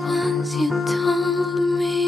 Once you told me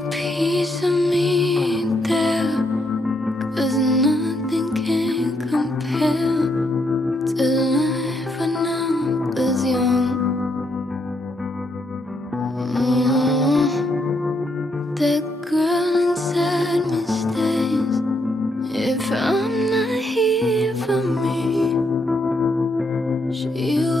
She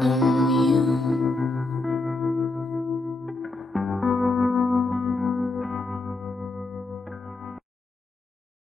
Oh.